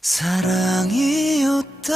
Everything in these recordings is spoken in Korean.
사랑이었다.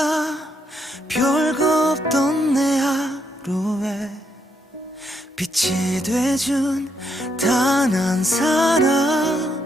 별거 없던 내 하루에 빛이 돼준 단 한 사람.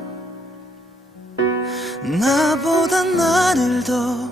나보다 나를 더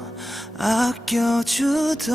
아껴주던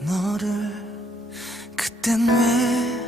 너를 그땐 왜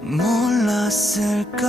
몰랐을까?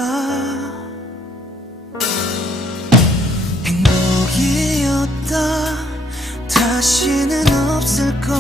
것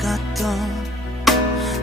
같던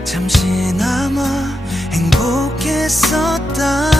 잠시나마 행복했었다.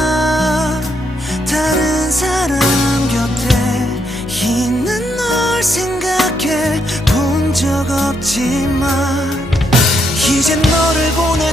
다른 사람 곁에 있는 널 생각해 본 적 없지만 이젠 너를 보내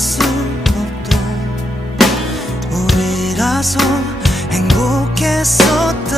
수 없도 우리라서 행복했었다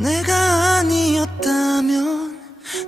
내가 아니었다면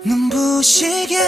눈부시게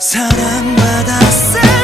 사랑받았을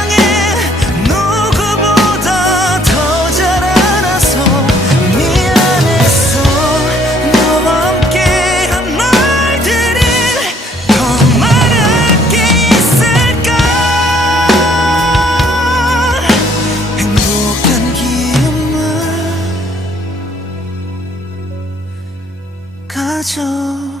가져갈게.